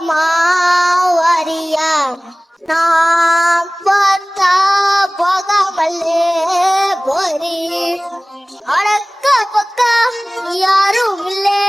மாவரிய நாம் பார்த்த போகாமல்லே போரி அடக்க பக்கம் யாரும் இல்லே.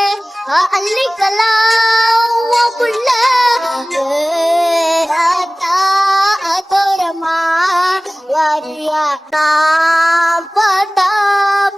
அள்ளிக்கலாம் புள்ள தோரமா வரியா? நாம் பார்த்த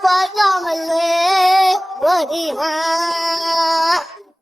போகாமல்லே போரி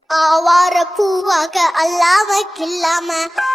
ஆவார பூவாக அல்லாம கில்லாம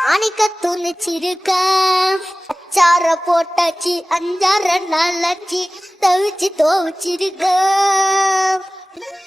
அணிக்க துணிச்சிருக்க. அச்சார போட்டாச்சு அஞ்சார நல்லாச்சு தவிச்சு தோவிச்சிருக்க.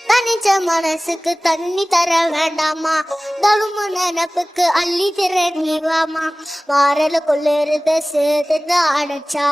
தனிச்ச மனசுக்கு தண்ணி தர வேண்டாமா? தழும நினப்புக்கு அள்ளி திற நீவாமா? மாறல கொள்ளிருந்த சேர்த்து அடைச்சா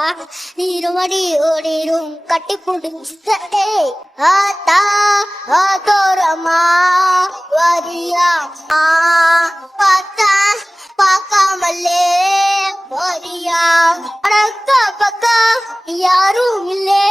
நீருமடி ஓடிரும் கட்டி புடிச்சிட்ட ஆத்தா ஆ பார்த்தா பார்க்காமலே வரியா அடக்க பக்கம் யாரும் இல்லை.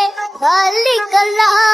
அள்ளிக்கலாம்